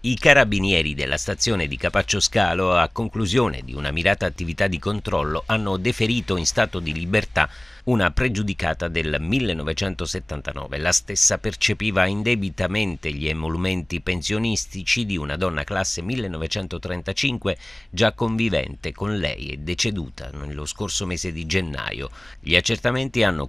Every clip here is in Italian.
I carabinieri della stazione di Capaccio Scalo, a conclusione di una mirata attività di controllo, hanno deferito in stato di libertà una pregiudicata del 1979. La stessa percepiva indebitamente gli emolumenti pensionistici di una donna classe 1935 già convivente con lei e deceduta nello scorso mese di gennaio. Gli accertamenti hanno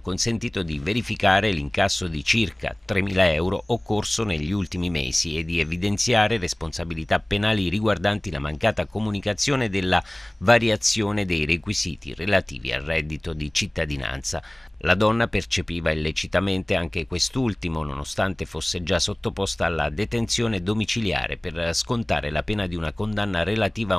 consentito di verificare l'incasso di circa 3.000 euro occorso negli ultimi mesi e di evidenziare responsabilità penali riguardanti la mancata comunicazione della variazione dei requisiti relativi al reddito di cittadinanza. La donna percepiva illecitamente anche quest'ultimo, nonostante fosse già sottoposta alla detenzione domiciliare per scontare la pena di una condanna relativa a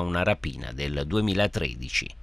una rapina del 2013.